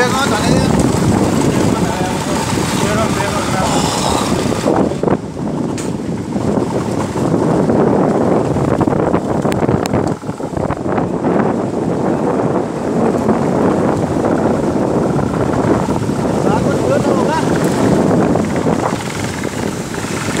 Pegando, tá ali.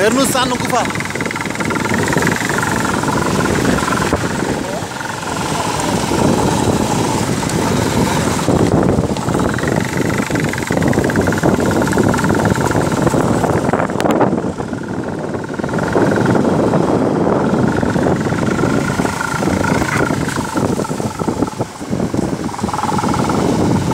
Ernusan Nukufa.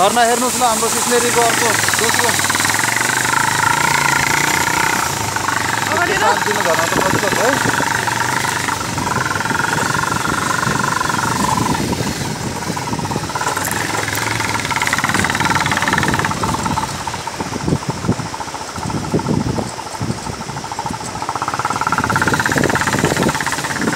झर्ना हेर्नुहोस् ल हाम्रो सिस्नेरीको अर्को दोस्रो दिनु झर्ना त है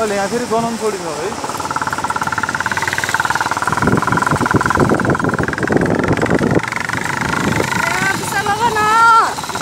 अहिले यहाँ फेरि बनाउनु छोडिन्छ है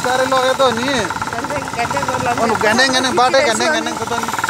सारे लोग तो नहीं। है। गने गने बाटे गने गने तो नहीं।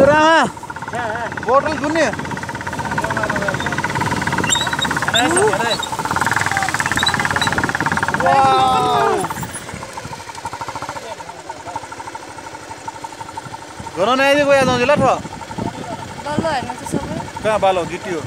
ए रामा बोतल कुन्ने घन आइदियो गयो जाउँछ ल ठो। कहाँ बालो गिटियो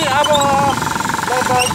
हामी अब लगभग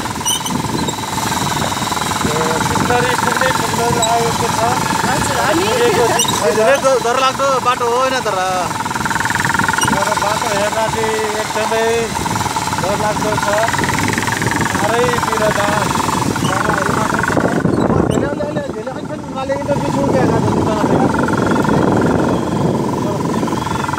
सिलगढी पुग्दै पुग्दै लागेको छ हजुर अनि धेरै डर लाग्दो बाटो होइन तर तर बाटो हेर्दा चाहिँ एकदमै डरलाग्दो छ चारैतिर त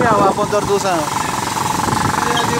पन्ध्र दि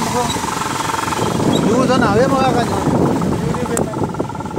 मै म